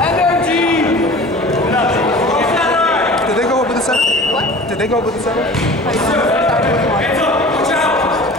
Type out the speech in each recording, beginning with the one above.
Energy! Did they go over the center? What? Did they go over the center?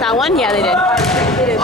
That one? Yeah, they did. They did.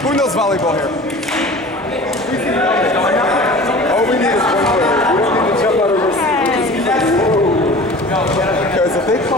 Who knows volleyball here?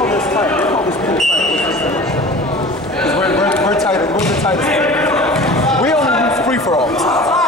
call this tight. They call this pretty tight. Because we're, we're, we're tight. We're the tightest. We only use free-for-alls.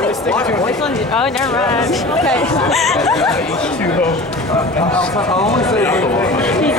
Oh, never mind. Okay. I'll only say one thing. He.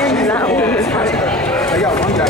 I got one guy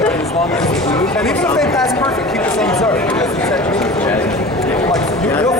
it. And even if they pass perfect, keep the same serve. Like, you'll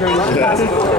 very much.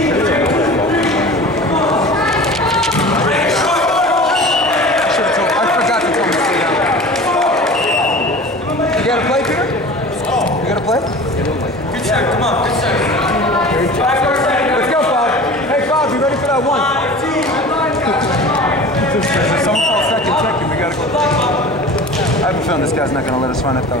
guy's not going to let us run it, though.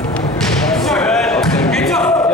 Okay. Yeah.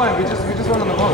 fine. We just we just went on the boat.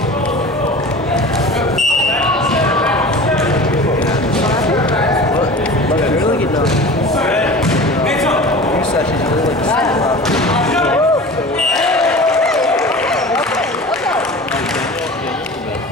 You're looking really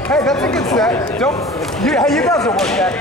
Hey, that's a good set. Don't you? Hey, you guys will work that.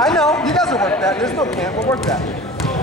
I know you guys will work that. There's no camp. We'll work that.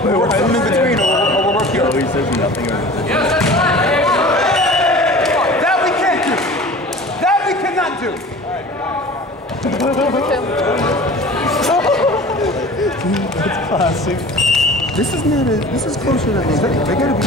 We'll work in between, or we'll, or we'll work here. Oh, he says nothing. Yes, that's right. Cannot do. That's classic. This is not a. This is closer than they. They gotta be.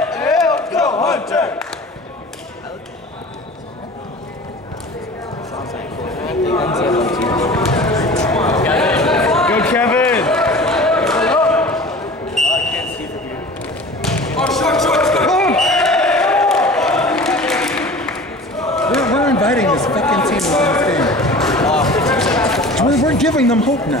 We're giving hope now.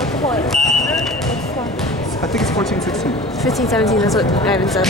I think it's 14, 16. 15, 17, that's what Ivan said.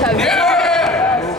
Cover.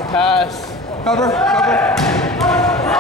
Pass. Cover, cover.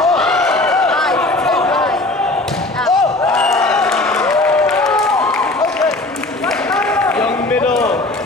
Young middle.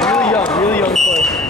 Really young, really young player.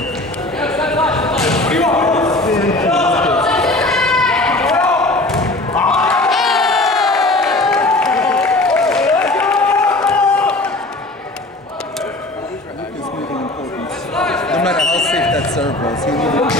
No matter how safe that serve was, he needed to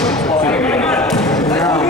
Now,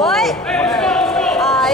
What? I.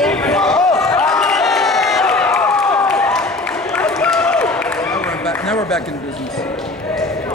now we're back. Now we're back in business.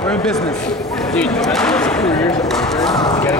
We're in business. Dude, four years ago.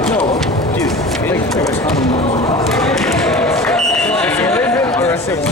No, dude. Like, Or I say one.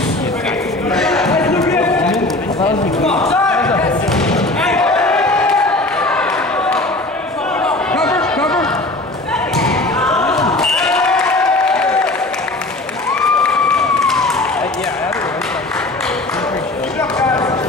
Cover, cover.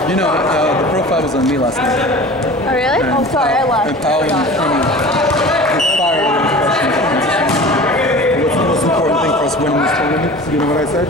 You know, uh, the profile was on me last night. Oh, really? Oh, sorry, I left. And Powell and Kenny inspired me with questions. What's the most important thing for us winning this tournament? You know what I said?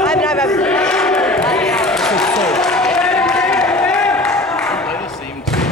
I mean, I'm. I'm It's so play the same team.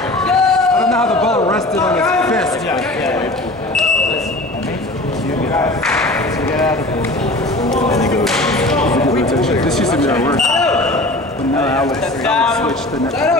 I don't know how the ball rested on his fist. This used to be our worst. But now I would I would switch the next.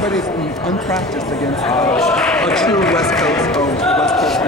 Everybody's unpracticed against a true West Coast, oh, West Coast.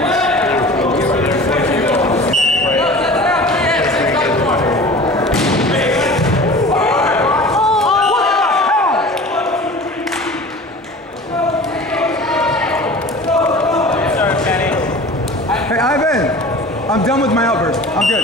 Hey, Ivan, I'm done with my outburst. I'm good.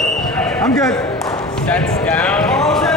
I'm good. Sets down.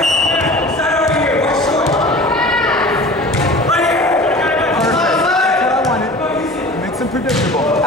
That's what I wanted.